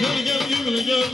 Gel gel gümle gel.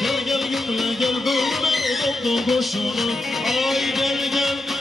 Gel gel gümle gel. Bölüme odamdan boşuna Ay gel gel.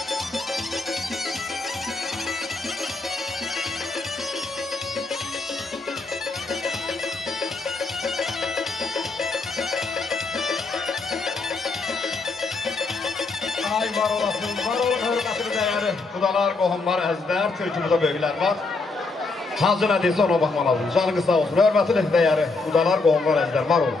Nə deyirsə ona baxmaq lazım. Canınız sağ olsun. Hörmətli dəyəri. Qudalar, qohumlar, əzizlər var olun.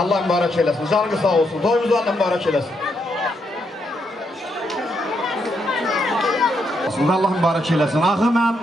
Allah mübarək eləsin. Canınız sağ olsun. Toyumuzu Allah mübarək eləsin. Allah mübarək eləsin. Axı mən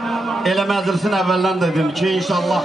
elə məclisin əvvəldən dedim ki, inşallah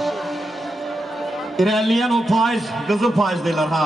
irəliləyən o faiz, qızıl faiz deyirlər ha.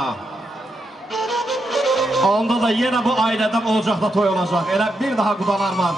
Onda da yenə bu ailədə ocaqda toy olacaq. Elə bir daha qudalar var.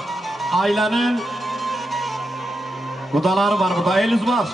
Ailənin qudaları var burada. Eliz var.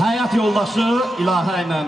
Həyat yoldaşı ilahə ilə.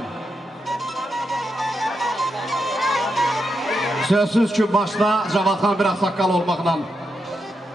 Sözsüz ki, başda Cavadxan bir saqqal olmaqla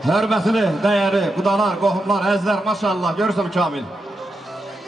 hörmətini, dəyəri, qudalar, qohumlar, əzlər, maşallah, görürsən Kamil.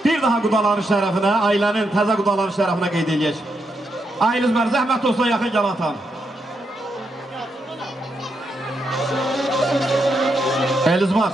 Bir daha qudaların şərəfinə, ailənin təzə qudaların şərəfinə qeyd edək. Ailiniz var, zəhmət olsa yaxın gəl atam. Elizmar.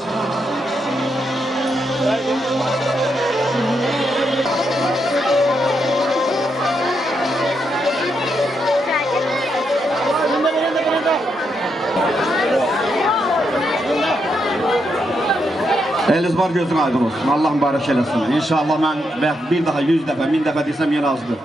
Elizmar gözün aydın olsun. Allah mübarək eləsin. İnşallah mən və bir daha 100 dəfə, 1000 dəfə desəm yenə azdır.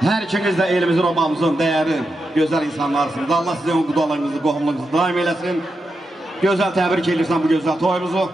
Hər ikiniz də elimizin, obamızın dəyəri, gözəl insanlarsınız. Allah sizin o qudalarınızı, qohumluğunuzu daim eləsin. Gözəl təbrik edirsən bu gözəl toyumuzu.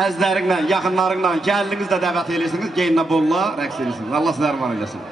Əzlərinlə, yaxınlarınla, gəldiniz də dəvət edirsiniz, geyinlə bolla rəqs edirsiniz. Allah sizlər var eləsin.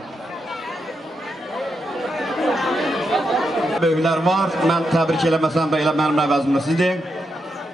Böyüklər var, mən təbrik eləməsəm də elə mənim əvəzimdə siz deyin.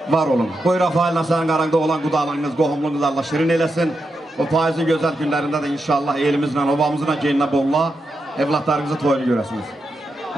Var olun. Qoy Rafael'lə sənin qaranda olan qudalığınız, qohumluğunuz Allah şirin eləsin. O paizin gözəl günlərində də inşallah elimizlə, obamızla geyinlə bolla evlatlarınızı toyunu görəsiniz.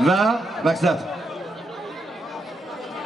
Və məqsəd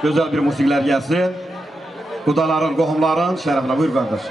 gözəl bir musiqilər gəlsin. Qudaların, qohumların şərəfinə buyur qardaş.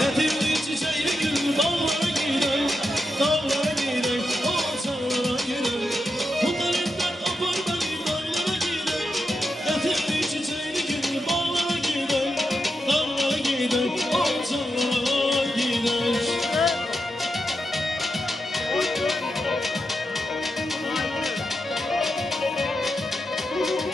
Getirdi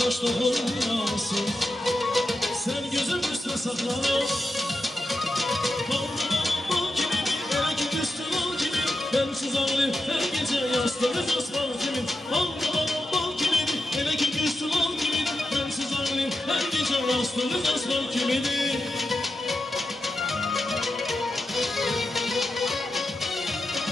dostluk olmasın Sen gözüm üstüne saklan ol Sensiz ağlı her gece yasları basmaz kimin Alnıma bal kimidi Hele ki güçlü al kimidi Sensiz ağlı her gece yasları basmaz kimidi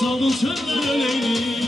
Saldım çöller öleyim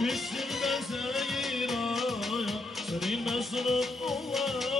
Düştüm ben sana yiraya Senin ben sunup onlara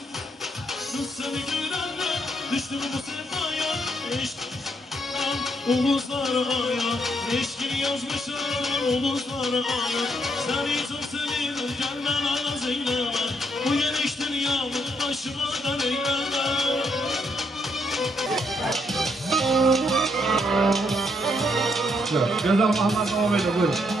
跟着阿妈走回家。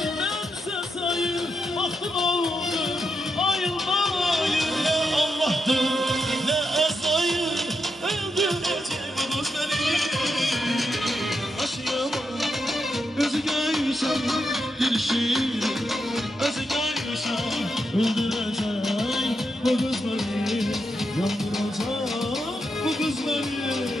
kızları.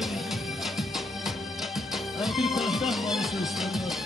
Her bir kahkah varmış gösteriyor.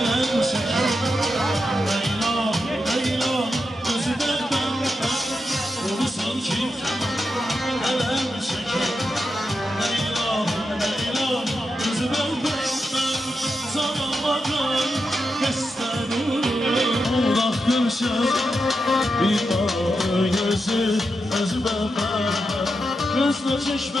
çeşme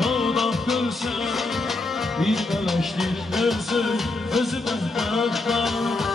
Odan gülse Bir beleştir özü Özü mehbekten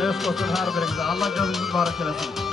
Reis olsun her birinizə. Allah gözünüzü mübarək eləsin.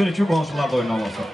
Ki qonşular da oynamasın.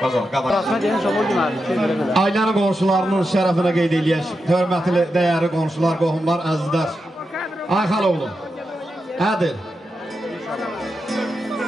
Qazan, qadan. Ailənin qonşularının şərəfinə qeyd eləyək. Hörmətli, dəyərli qonşular, qohumlar, əzizlər. Ayxaloğlu, Ədil.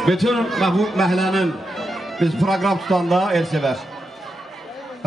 Bütün bu məhəllənin biz proqram tutanda el sevər.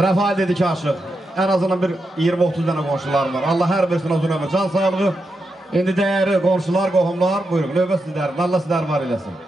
Rəfail dedi ki, aşıq. Ən azından bir 20-30 dənə qonşularım var. Allah hər birisine uzun ömür, can sağlığı. İndi dəyərli qonşular, qohumlar, buyurun, növbə sizlərin. Allah sizlər var eləsin.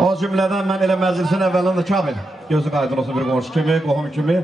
O cümlədən mən elə məclisin əvvəlində Kamil, gözü qaydın olsun bir qonşu kimi, qohum kimi,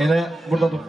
elə burada dur.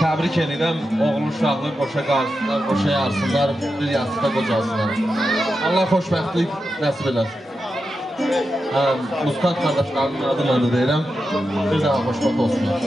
Təbrik edirəm oğlun uşaqlığı qoşa qarsınlar, qoşa yarsınlar, bir yastıqda qocalsınlar. Allah xoşbəxtlik nəsib eləsin. Muskant qardaşlarımın adını da deyirəm. Bir daha xoşbəxt olsunlar.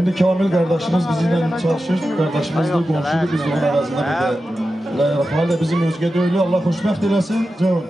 İndi Kamil qardaşımız bizimlə çalışır. Qardaşımızdır, qonşudur. Biz onun əvəzində burada. Rəfail də bizim özgə döyülü. Allah xoşbəxt eləsin. Canım,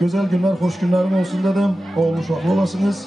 gözəl günlər, xoş günlərin olsun dedim. Oğlu uşaqlı olasınız.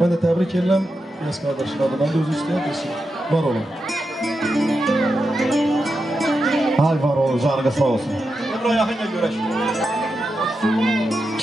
Mən də təbrik edirəm. Yas qardaşın adından da özü istəyirsin. Var olun. Ay var olun, canınız sağ olsun. Buraya yaxınca görək.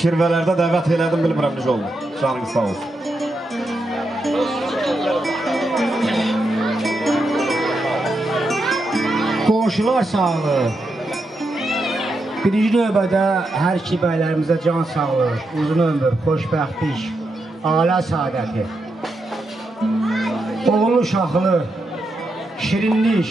Kirvələrdə dəvət elədim, bilmirəm necə oldu. Canınız sağ olsun. Qonşular sağlığı. Birinci növbədə hər iki bəylərimizə can sağlığı, uzun ömür, xoşbəxtlik, alə saadəti. Oğul uşaqlıq, şirinlik,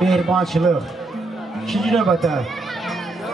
mehribançılıq. İkinci növbədə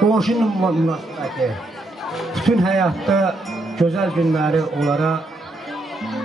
qonşu münasibəti. Bütün həyatda gözəl günləri onlara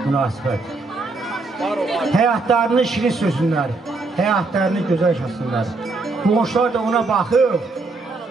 münasibət. Həyatlarını şirin sürsünlər, həyatlarını gözəl yaşasınlar. Qonşular da ona baxıb,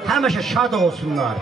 həmişə şad olsunlar,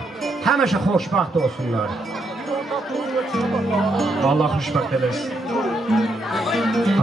həmişə xoşbəxt olsunlar. Allah xoşbəxt eləsin.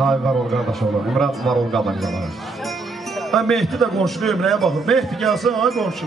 Ay var ol qardaş oğlum, İmran var ol qadan qadan. Ha Mehdi də qonşunu ömrəyə baxır. Mehdi gəlsin, ha qonşu.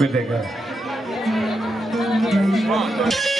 Bir dəqiqə. Yana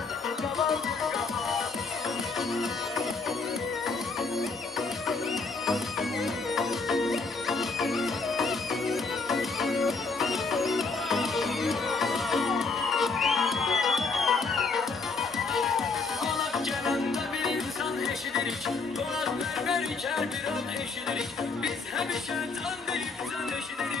delilik Dolarlar ver içer bir an eşilerik Biz hem şeytan değil güzel eşilerik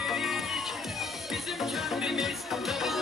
Bizim kendimiz tabağı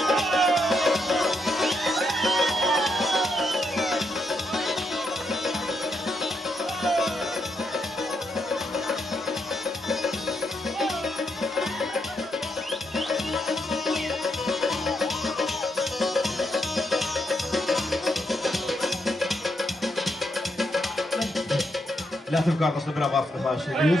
başlayır.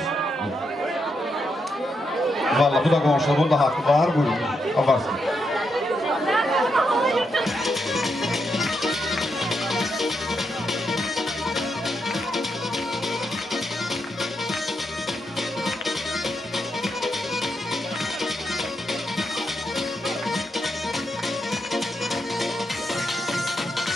Valla bu da qonşular, bunun da haqqı var. Buyurun, avarsın.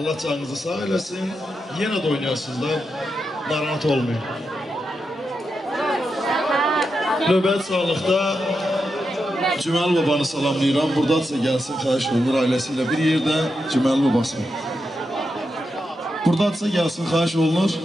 Allah canınızı sağ eləsin. Yenə də oynayasınız da. Narahat olmayın. Növbət sağlıqda Cüməl babanı salamlayıram. Buradadsa gəlsin, xahiş olunur ailəsi ilə bir yerdə Cüməl babası. Buradadsa gəlsin, xahiş olunur.